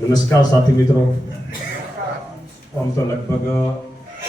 નમસ્કાર સાથી મિત્રો. આમ તો લગભગ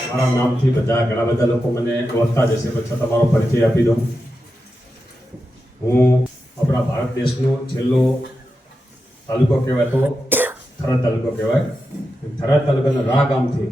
મારા નામથી બધા ઘણા બધા લોકો મને ઓળખતા જ હશે, પણ તમારો પરિચય આપી દઉં. હું આપણા ભારત દેશનો છેલ્લો તાલુકો કહેવાય તો થરાદ તાલુકો કહેવાય. થરાદ તાલુકાના રા ગામથી.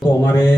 તો અમારે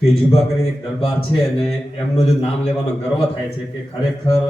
તેજુબા કરીને એક દરબાર છે અને એમનું જે નામ લેવાનો ગર્વ થાય છે કે ખરેખર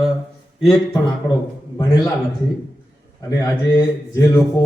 એક પણ આંકડો ભણેલા નથી. અને આજે જે લોકો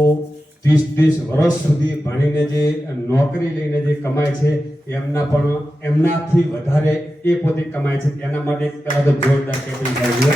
ત્રીસ ત્રીસ વર્ષ સુધી ભણીને જે નોકરી લઈને જે કમાય છે, એમના પણ એમનાથી વધારે એ પોતે કમાય છે. એના માટે તરત જોરદાર કેપિંગ થાય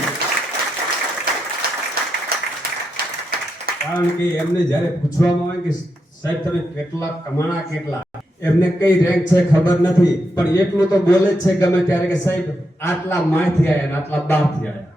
કારણ કે એમને જ્યારે પૂછવામાં આવે કે સાહેબ તમે કેટલા કમાણા કેટલા, એમને કઈ રેન્ક છે ખબર નથી, પણ એટલું તો બોલે જ છે ગમે ત્યારે કે સાહેબ આટલા માથી આવ્યા આટલા બારથી આવ્યા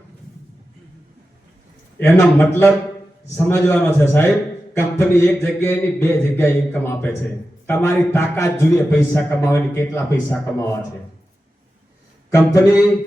એનો મતલબ સમજવાનો છે સાહેબ? કંપની એક જગ્યાએની બે જગ્યાએ ઇન્કમ આપે છે. તમારી તાકાત જોઈએ પૈસા કમાવાની કેટલા પૈસા કમાવા છે. કંપની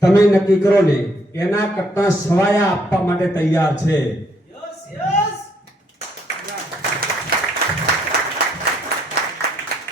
તમે નક્કી કરો ને, એના કરતા સવાયા આપવા માટે તૈયાર છે.